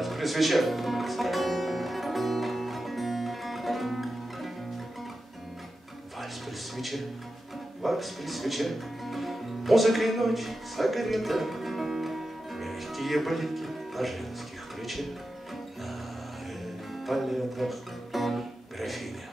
При свечах. Вальс при свечах, вальс при Музыка и ночь согрета, Мягкие блики на женских плечах, На палетах. Графиня,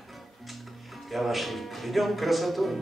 я вашей клянем красотой,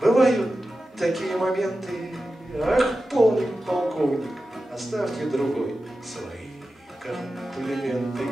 Бывают такие моменты, Ах, полный полковник, оставьте другой свои комплименты.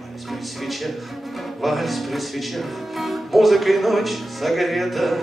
Вальс при свечах, вальс при свечах, Музыкой ночь согрета,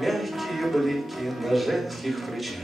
Мягкие блики на женских плечах,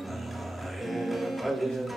На эполетах.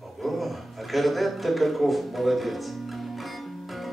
Ого, а корнет-то каков молодец!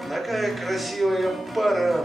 Такая красивая пара,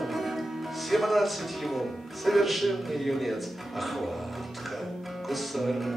Семнадцать ему, совершенный юнец, Охватка гусара.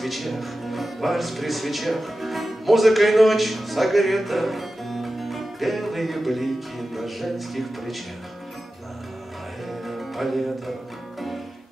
Свечах, вальс при свечах, Музыкой ночь согрета, Белые блики на женских плечах, На эполетах.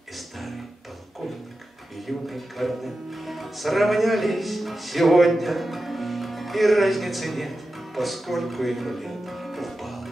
И старый полковник, и юный корнет Сравнялись сегодня, И разницы нет, поскольку им лет бал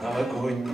новогодний.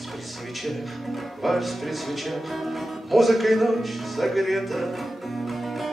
Вальс при свечах, вальс при свечах, Музыкой ночь согрета,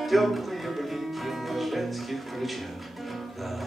Теплые блики на женских плечах, На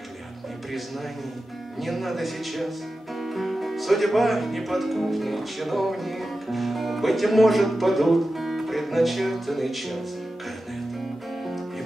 клят, ни признаний не надо сейчас, Судьба неподкупный чиновник, Быть может, падут предначертанный час —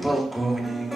полковник.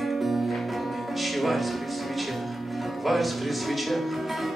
Вальс при свечах, вальс при свечах,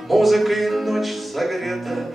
Музыка и ночь согрета,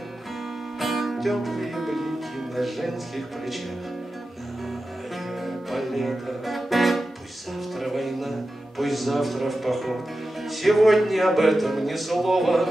Теплые блики на женских плечах, На полета. Пусть завтра война, пусть завтра в поход, Сегодня об этом ни слова,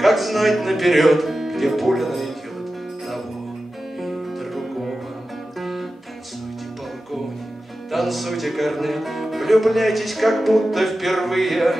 Как знать наперед, где пуля найдет того и другого. Танцуйте, полковник, танцуйте, корнет, Влюбляйтесь, как будто впервые.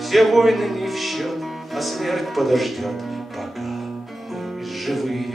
Все войны не в счет, а смерть подождет, пока мы живые.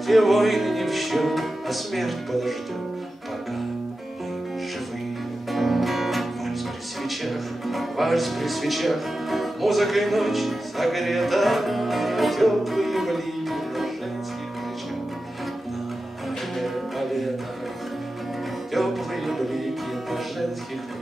Все войны не в счет, а смерть подождет, пока мы живые. Вальс при свечах, вальс при свечах, Музыкой ночь согрета,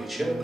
Chip.